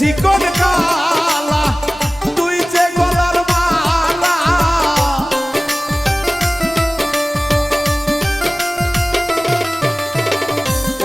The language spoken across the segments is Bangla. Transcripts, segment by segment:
চিকন কালা, তুই যে গলার মালা।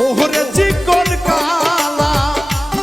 ওহরে চিকন কালা,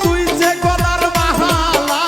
তুই যে গলার মালা।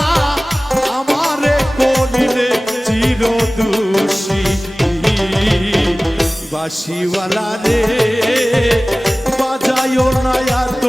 আমারে করিলে চির দোষী বাসিওয়ালা রে বাজায়ও না এত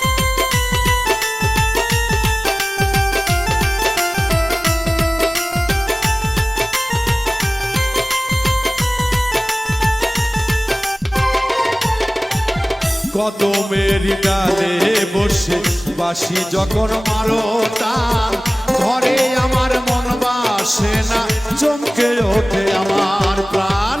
কদমের ডালে বসে বাসি যখন মারো টান ঘরে আমার মন বাসে না, চমকে ওঠে আমার প্রাণ।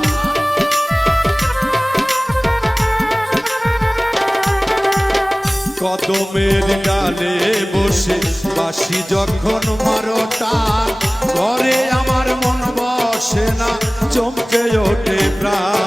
কদমের ডালে বসে বাসি যখন মারো টান ঘরে আমার মন বসে না, চমকে ওঠে প্রাণ।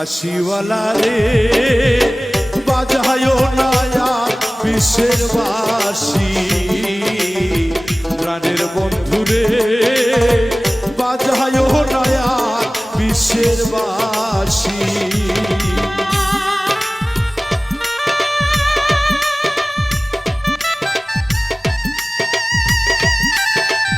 রাশিওয়ালা রে বাজায় না বিশ্বের বাসী।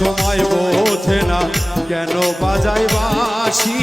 সময় বোঝে না। কেন বাজাই বাসি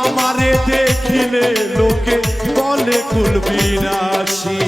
আমারে দেখিলে লোকে বলে কুলবিনাশী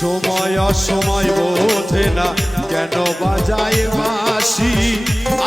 সময় অসময় বোঝে না। কেন বাজায় বাসি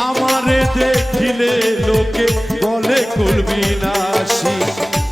আমারে দেখিলে লোকে বলে কুলবিনাশী ওরে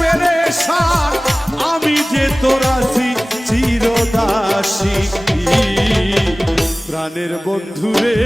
পেরেশান, আমি যে তোরা চিরদাসী। প্রাণের বন্ধুরে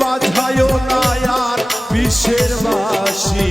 বাধায়ও না আর বিশ্বের বাসী।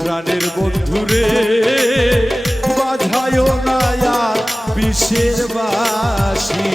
প্রাণের বন্ধুরে বাধায়ও না আর বিশ্বের বাসী।